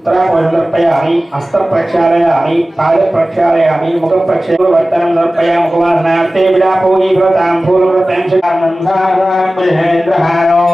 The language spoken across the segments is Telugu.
मुद्रामुल्लपयामि हस्तं प्रक्षालयामि पादं प्रक्षालयामि मुखं प्रक्षालयामि लर्पयामि मुखवासनार्थे विडापोगी भवतां फूलव्रतं शकानन्दारां महेन्द्रहारो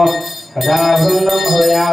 कथासुन्दं हृदया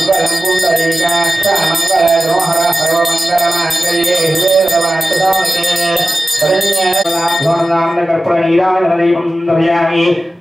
मङ्गलं पुण्डरीकाक्ष मङ्गलगोहर सर्वमङ्गलमाङ्गल्ये हृदयवासदामि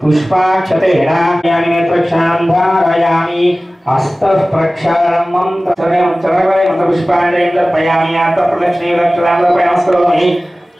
पुष्पाक्षतेनायामि नेत्रक्षान्धारयामि हस्तः प्रक्षालनं मन्त्रपुष्पाण्डे तर्पयामि। आत्मप्रदक्षिणे रक्षां तर्पयामस्करोमि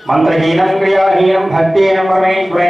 मन्त्रहीनं क्रियाहीनं भक्तेन परमेश्वरेण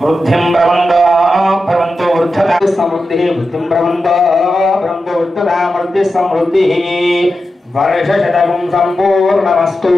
वृद्धिं भवन्ता भवन्तो वृद्धा समृद्धिः वृद्धिं भवन्ता भवन्तो वृद्धता मृद्धिः समृद्धिः। वर्षशतकं सम्पूर्णमस्तु।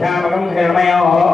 ध्यानकं हिरण्यो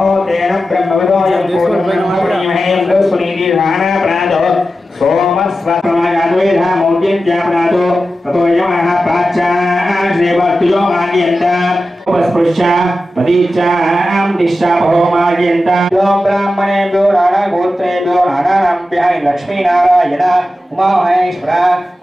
ब्रह्मणेन ब्रह्मवतो यं पूर्णमहाप्रणीमहेयं सुनीतिर्हानाप्रातो सोमस्वप्रमागाद्वैधामौद्यन्त्याप्रातो ततो यमः पाच्चाश्रेवर्तियोमाद्यन्तापस्पृश्चा पदीचां दिश्चापहोमाद्यन्ता ब्राह्मणेभ्यो राणागोत्रेभ्यो राणारम्भ्यः लक्ष्मीनारायण उमामहेश्वर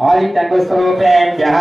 आदित्यगुस्वरूपेभ्यः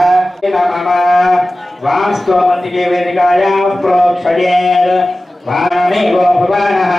वास्तवमन्तिके वेदिकायाः प्रोक्षयेत् वाणैव भवानः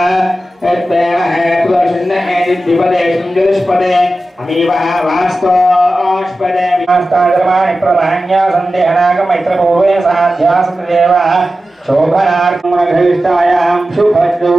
यत्तेन हेतुदर्शन्न एदिद्विपदे सञ्जुष्पदे अमीवः वास्तोष्पदे विनास्ताद्रमाणि प्रधान्या सन्देहनागमैत्रपूर्वे साध्यासदेवः शोभनार्गमघविष्टायां शुभजौ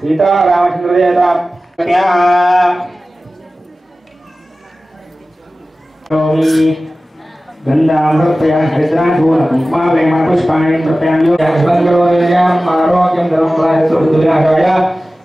सीतारामचन्द्रदेवता Yeah. गन्धामृतया हरिद्राचूर्णम् उप्मावेमापुष्पाणि प्रत्याङ्गोयाम् आरोग्यं धनं प्रायसुदुर्याय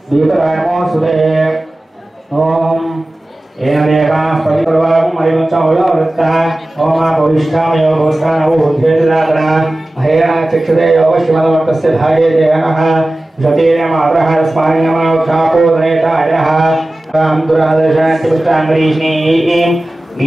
दीपरामो सुदे ॐ येन देवाः पवित्रवागुम् अरिमुच्चमयोवृत्तः ओमा भविष्ठामयो भोष्ठानवो बुद्धेदिदातनः महेणा चक्षुरे योगशिमलवर्तस्य भागे देवनः जतेन मातरः स्मारि नमः कापो दनेतायः राम दुरादर्शनस्य पुत्राङ्गरीष्णीम्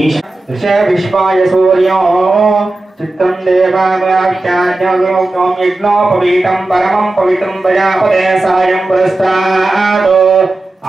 ईश ऋषे विश्वाय सूर्यो चित्तं देवाव्याख्याज्ञों यज्ञोपवीतं परमं पवित्रं प्रजापते सायं पुरस्तात्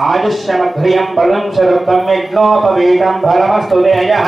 आयुष्यमघ्रियं पदं शरुद्धं यज्ञोपवीतं फलमस्तु देयः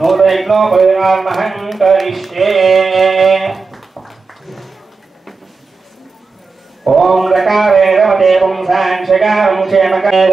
नूतयज्ञोपवीतामहं करिष्ये ॐ रकारे रमते पुंसांशकारं क्षेमकाल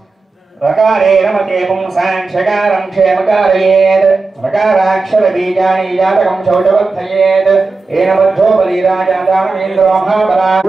రకారేణ మతే పుంసాం షకారం క్షేమకారయేత్ రకారాక్షర బీజాని జాతకం శౌచవర్ధయేత్ ఏన బద్ధోపలీరాజాదానమేంద్రోమహాబలాం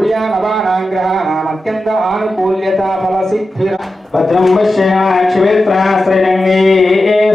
గ్రహాణామత్యంత ఆనుకూల్యత ఫల సిద్ధిర భద్రం పశ్యేమాక్షివేత్రాశ్రయణే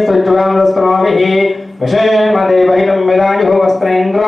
సృజ్వామస్తోమి విషేమదే బహిరం విదాయుహో వస్త్రేంద్రో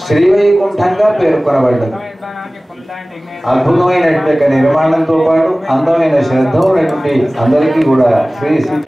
శ్రీవైకుంఠంగా పేర్కొనబడ్డది అద్భుతమైనటువంటి నిర్మాణంతో పాటు అందమైన శ్రద్ధ ఉన్నటువంటి అందరికీ కూడా శ్రీ శ్రీ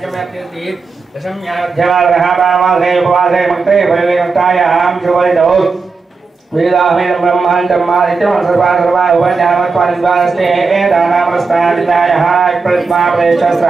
వేదావేదం బ్రహ్మాండమాదిత్యం సర్వాన్ సర్వా ప్రతిమా విద్వానస్తే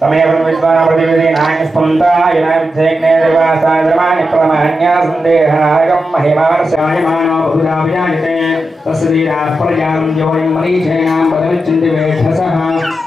तमेव विद्वान् प्रतिवेदीनाय स्पन्दायनाय विधेग्ने देवासाय द्रमाणि प्रमाण्या सन्देहनायकं महिमान सायमानो बहुराभिजायते तस्य धीराः प्रजां योनिं मरीचेनां पदमिच्छन्ति वेक्षसः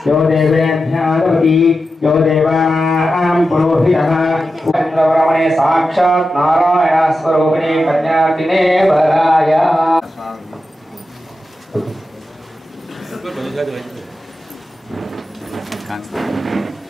यो देवेभ्यादवति यो देवानां पुरोहितः चन्द्रभ्रमणे साक्षात् नारायणस्वरूपिणे कन्यार्तिने बलाय Thank you.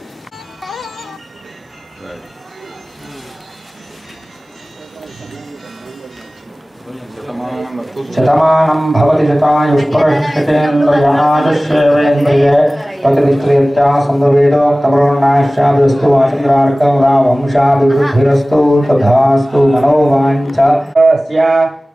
शतमानं भवति शतायुपरश्चितेन्द्रयानादश्रेवेन्द्रिये ततिरित्रेत्या सन्दवेदोक्तमरोणाश्चादिस्तु वाचन्द्रार्कं रावंशादिवृद्धिरस्तु तथास्तु मनोवाञ्छस्य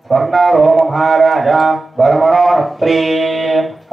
स्वर्णरोमहाराजा वर्मणोत्री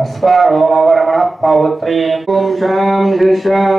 अस्वरोमवर्मणः पौत्री दिशां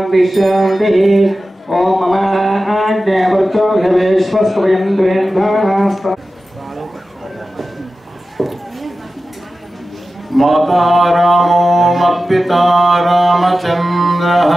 माता रामो मत्पिता रामचन्द्रः।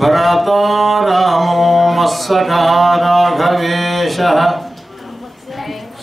भ्राता रामो मत्सखा राघवेशः।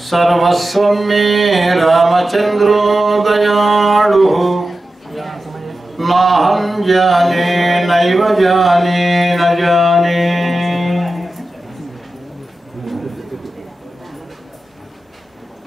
सर्वस्वं मे रामचन्द्रो दयाळुः नाहं जाने नैव जाने न जाने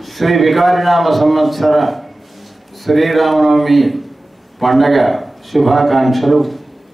శ్రీ వికారినామ సంవత్సర శ్రీరామనవమి పండగ శుభాకాంక్షలు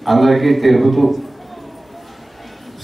అందరికీ తెలుపుతూ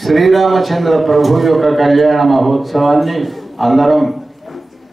శ్రీరామచంద్ర ప్రభు యొక్క కళ్యాణ మహోత్సవాన్ని అందరం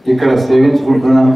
ఇక్కడ సేవించుకుంటున్నాం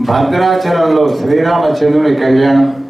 భద్రాచలంలో శ్రీరామచంద్రుని కళ్యాణం.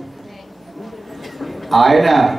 ఆయన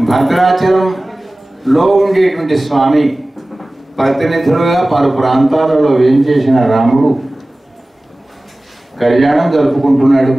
భద్రాచలంలో ఉండేటువంటి స్వామి ప్రతినిధులుగా పలు ప్రాంతాలలో వేంచేసిన రాముడు కళ్యాణం జరుపుకుంటున్నాడు.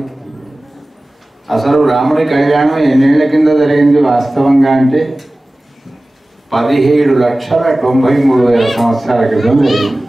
అసలు రాముడి కళ్యాణం ఎన్నేళ్ళ కింద జరిగింది వాస్తవంగా అంటే పదిహేడు లక్షల తొంభై మూడు వేల సంవత్సరాల క్రితం జరిగింది.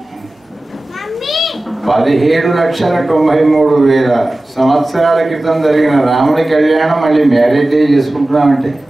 పదిహేడు లక్షల తొంభై మూడు వేల సంవత్సరాల క్రితం జరిగిన రాముడి కళ్యాణం మళ్ళీ మ్యారేజ్ డే చేసుకుంటున్నామంటే.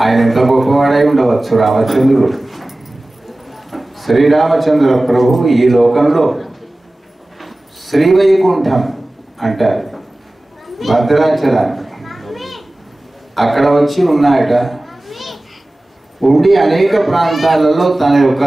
ఆయన ఎంత గొప్పవాడై ఉండవచ్చు రామచంద్రుడు. శ్రీరామచంద్ర ప్రభు ఈ లోకంలో శ్రీవైకుంఠం అంటారు. భద్రాచలాన్ని. అక్కడ వచ్చి ఉన్నాయట. ఉండి అనేక ప్రాంతాలలో తన యొక్క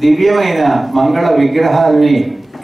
దివ్యమైన మంగళ విగ్రహాల్ని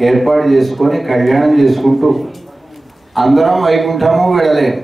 ఏర్పాటు చేసుకొని కళ్యాణం చేసుకుంటూ అందరం వైకుంఠము వెళ్ళలేం.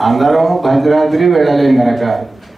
అందరము భద్రాద్రి వెళ్ళలేం గనక.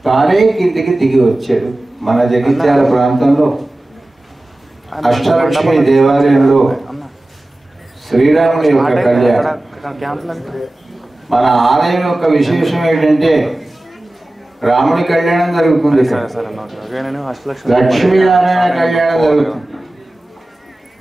తానే కిందికి దిగి వచ్చాడు మన జగిత్యాల ప్రాంతంలో. అష్టలక్ష్మి దేవాలయంలో శ్రీరాముని యొక్క కళ్యాణం. మన ఆలయం యొక్క విశేషం ఏంటంటే రాముడి కళ్యాణం జరుగుతుంది. లక్ష్మీనారాయణ కళ్యాణం జరుగుతుంది.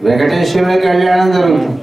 వెంకటేశ్వరుని కళ్యాణం జరుగుతుంది.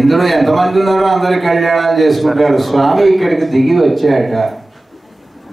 ఇందులో ఎంతమంది ఉన్నారో అందరి కళ్యాణాలు చేసుకుంటారు. స్వామి ఇక్కడికి దిగి వచ్చాక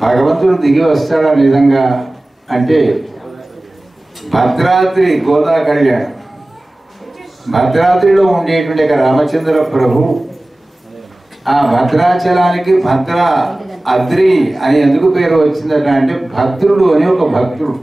భగవంతుడు దిగి వస్తాడా నిజంగా అంటే భద్రాద్రి గోదా కళ్యాణం. భద్రాద్రిలో ఉండేటువంటి రామచంద్ర ప్రభు ఆ భద్రాచలానికి భద్ర అద్రి అని ఎందుకు పేరు వచ్చిందట అంటే భద్రుడు అని ఒక భక్తుడు.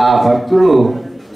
ఆ భక్తుడు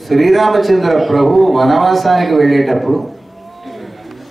శ్రీరామచంద్ర ప్రభు వనవాసానికి వెళ్ళేటప్పుడు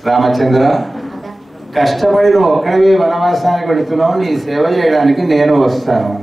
రామచంద్ర కష్టపడి నువ్వు ఒక్కడవే వనవాసానికి వెళుతున్నావు నీ సేవ చేయడానికి నేను వస్తాను.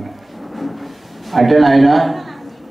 అంటే నాయన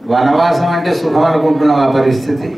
వనవాసం అంటే సుఖం అనుకుంటున్నావు ఆ పరిస్థితి.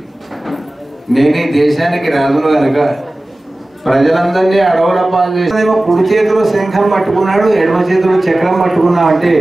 నేను ఈ దేశానికి రాదును కనుక ప్రజలందరినీ అడవుల పాలు చేసేమో కుడి చేతిలో శంఖం పట్టుకున్నాడు ఎడమ చేతిలో చక్రం పట్టుకున్నావు అంటే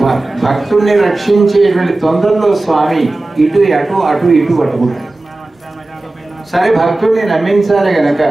భ- భక్తుణ్ణి రక్షించేటువంటి తొందరలో స్వామి ఇటు అటు అటు ఇటు పట్టుకున్నాడు సరే భక్తుడిని నమ్మించాలి గనక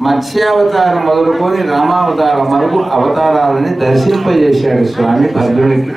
మత్స్యావతారం మొదలుకొని రామావతారం వరకు అవతారాలని దర్శింపజేశాడు స్వామి భద్రునికి.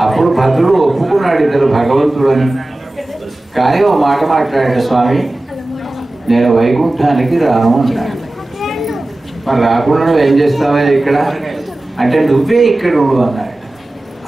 అప్పుడు భద్రుడు ఒప్పుకున్నాడు ఇద్దరు భగవంతుడని. కానీ ఓ మాట మాట్లాడాడు స్వామి నేను వైకుంఠానికి రాను అన్నాడు. మరి రాకుండా ఏం చేస్తావా ఇక్కడ? అంటే నువ్వే ఇక్కడ ఉండు అన్నాడు.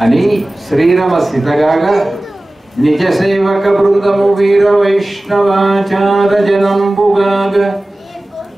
అని శ్రీరమ స్థితగాగా నిజ సేవక బృందము వీర వైష్ణవాచార జనంబుగాగ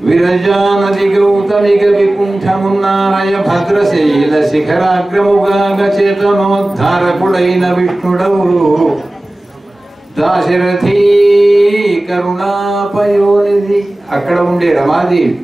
విరజానది గౌతమిగ వికుంఠమున్నారయ భద్రశీల శిఖరాగ్రముగాగ చేతనోద్ధారకుడైన విష్ణుడవు. దాశరథీ కరుణాపయోనిధి. అక్కడ ఉండే రమాదేవి.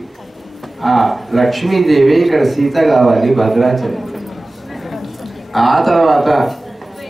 ఆ లక్ష్మీదేవి ఇక్కడ సీత కావాలి భద్రాచలం. ఆ తర్వాత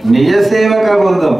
నిజ సేవక బృందం.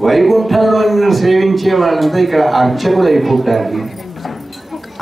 వైకుంఠంలో నిన్ను సేవించే వాళ్ళంతా ఇక్కడ అర్చకులు అయిపోతారు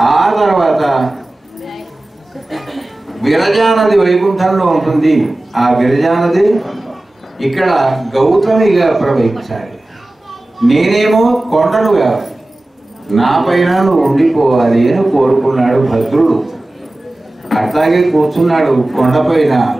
ఆ తర్వాత విరజానది వైకుంఠంలో ఉంటుంది. ఆ విరజానది ఇక్కడ గౌతమిగా ప్రవహించాలి. నేనేమో కొండలుగా నా పైన నువ్వు ఉండిపోవాలి అని కోరుకున్నాడు భద్రుడు. అట్లాగే కూర్చున్నాడు కొండపైన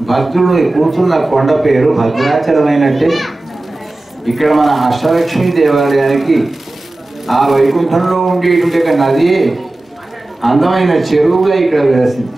భద్రుడు కూర్చున్న కొండ పేరు భద్రాచలమైనట్టే. ఇక్కడ మన అష్టలక్ష్మి దేవాలయానికి ఆ వైకుంఠంలో ఉండేటువంటి ఒక నది అందమైన చెరువుగా ఇక్కడ విలసింది.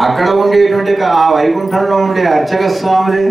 అక్కడ ఉండేటువంటి ఆ వైకుంఠంలో ఉండే అర్చక స్వాములే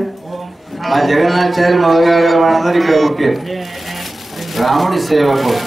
మా జగన్నాచార్య మొదలగారు వాళ్ళందరూ ఇక్కడ పుట్టారు రాముడి సేవ కోసం.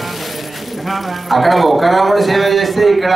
అక్కడ ఒక రాముడి సేవ చేస్తే ఇక్కడ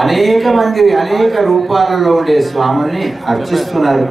అనేక మంది అనేక రూపాలలో ఉండే స్వాముల్ని అర్చిస్తున్నారు.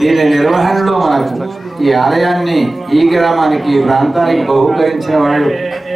దీని నిర్వహణలో మనకు ఈ ఆలయాన్ని ఈ గ్రామానికి ఈ ప్రాంతానికి బహుకరించిన వాళ్ళు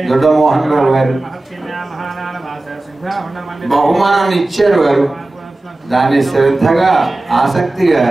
దొడ్డమోహన్ రావు గారు. బహుమానాన్ని ఇచ్చారు వారు. దాన్ని శ్రద్ధగా ఆసక్తిగా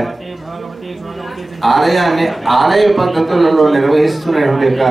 ఆలయాన్ని ఆలయ పద్ధతులలో నిర్వహిస్తున్నటువంటి యొక్క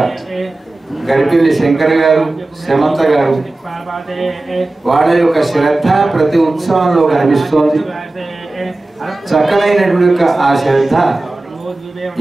గడిపిల్లి శంకర్ గారు శమంత గారు వాళ్ళ యొక్క శ్రద్ధ ప్రతి ఉత్సవంలో కనిపిస్తోంది. చక్కనైనటువంటి యొక్క ఆ శ్రద్ధ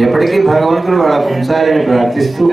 ఎప్పటికీ భగవంతుడు వాళ్ళ ఉంచాలని ప్రార్థిస్తూ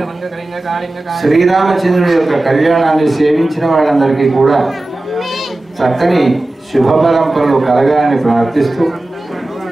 శ్రీరామచంద్రుడి యొక్క కళ్యాణాన్ని సేవించిన వాళ్ళందరికీ కూడా చక్కని శుభ పరంపరలు కలగాలని ప్రార్థిస్తూ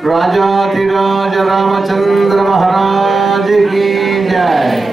राजा राजाधिराज रामचंद्र महाराज की जय।